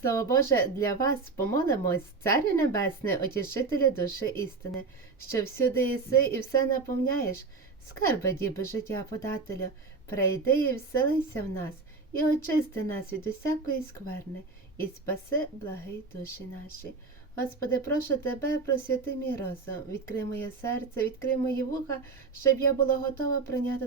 Слово Боже, для вас помолимось, Царю Небесне, Отішителю душі істини, що всюди єси і все наповняєш, скарби діби життя подателю, прийди і вселися в нас, і очисти нас від усякої скверни, і спаси благий душі наші. Господи, прошу тебе, просвяти мій розум, відкрий моє серце, відкрий мої вуха, щоб я була готова прийняти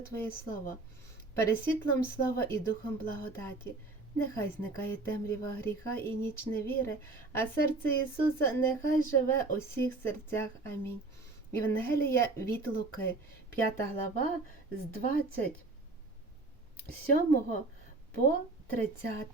Твоє Слово. Пересвітлом слова і духом благодаті. Нехай зникає темрява гріха і ніч невіри, а серце Ісуса нехай живе у всіх серцях. Амінь. Євангелія від Луки, 5 глава з 27 по 30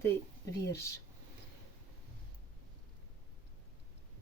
вірш.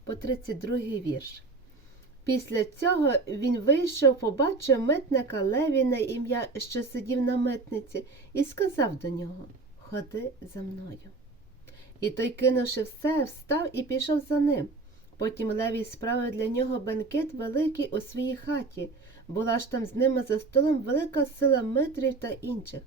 По 32 вірш. Після цього він вийшов, побачив митника Леві на ім'я, що сидів на митниці, і сказав до нього Ходи за мною. І той, кинувши все, встав і пішов за ним. Потім Левій справив для нього бенкет великий у своїй хаті. Була ж там з ними за столом велика сила митрів та інших.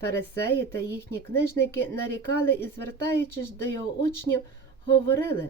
Фарисеї та їхні книжники нарікали і, звертаючись до його учнів, говорили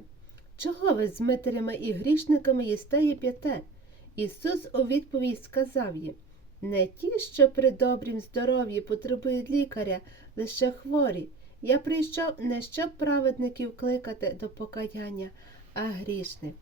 Чого ви з митерями і грішниками їсте і п'яте? Ісус у відповідь сказав їм не ті, що при добрім здоров'ї потребують лікаря, лише хворі. Я прийшов не щоб праведників кликати до покаяння, а грішних.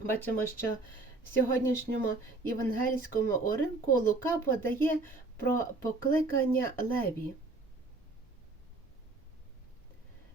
Бачимо, що в сьогоднішньому євангельському уривку Лука подає про покликання Леві.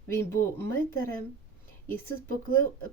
Він був митарем. Ісус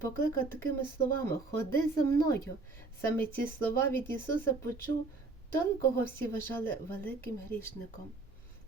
покликав такими словами Ходи за мною. Саме ці слова від Ісуса почув той, кого всі вважали великим грішником.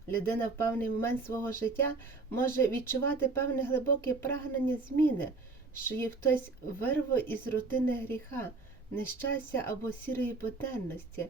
Людина в певний момент свого життя може відчувати певне глибоке прагнення зміни, що її хтось вирвав із рутини гріха, нещастя або сірої буденності.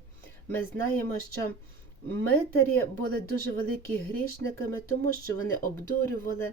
Ми знаємо, що митарі були дуже великі грішниками, тому що вони обдурювали,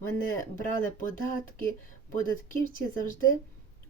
вони брали податки, податківці завжди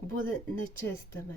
були нечистими.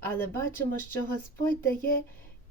Але бачимо, що Господь дає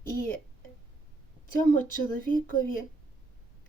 і цьому чоловікові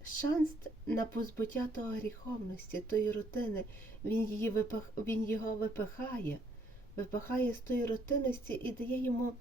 шанс на позбуття того гріховності, тої рутини. Він, її випах... Він його випихає, випихає з тої рутинності і дає йому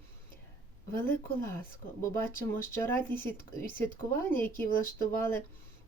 велику ласку, бо бачимо, що радість святкування, які влаштували,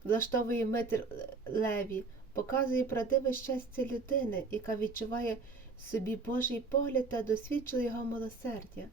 влаштовує Митр Леві, показує правдиве щастя людини, яка відчуває собі Божий погляд та досвідчує його милосердя.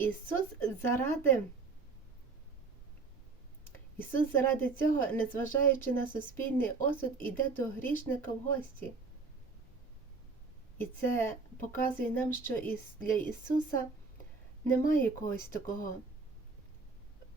Ісус заради Ісус заради цього, незважаючи на суспільний осуд, іде до грішника в гості. І це показує нам, що для Ісуса немає якогось такого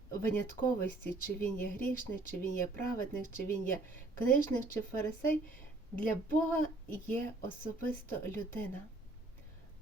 винятковості, чи Він є грішний, чи Він є праведник, чи Він є книжник, чи фарисей. Для Бога є особисто людина,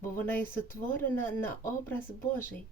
бо вона є сотворена на образ Божий.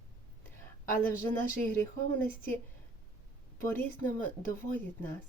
Але вже нашій гріховності по-різному доводять нас.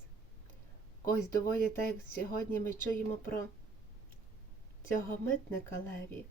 Когось доводять, так як сьогодні ми чуємо про цього митника Леві,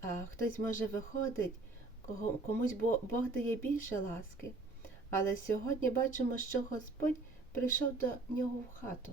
а хтось може виходить, комусь Бог дає більше ласки. Але сьогодні бачимо, що Господь прийшов до нього в хату.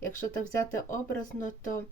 Якщо так взяти образно, то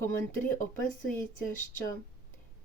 коментарі описується, що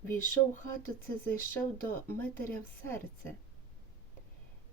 Війшов в хату, це зайшов до Митаря в серце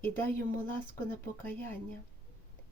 і дав йому ласку на покаяння.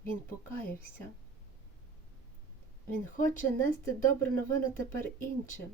Він покаявся. Він хоче нести добру новину тепер іншим.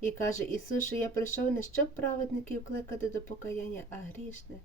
І каже Ісус, що я прийшов не щоб праведників кликати до покаяння, а грішних.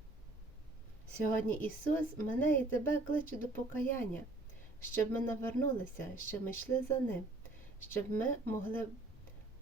Сьогодні Ісус мене і тебе кличе до покаяння, щоб ми навернулися, щоб ми йшли за Ним, щоб ми могли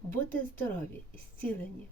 бути здорові зцілені.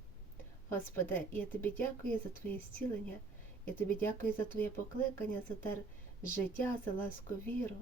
Господи, я тобі дякую за Твоє зцілення, я тобі дякую за Твоє покликання, за дар життя, за ласку віру.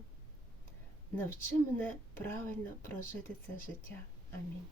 Навчи мене правильно прожити це життя. Амінь.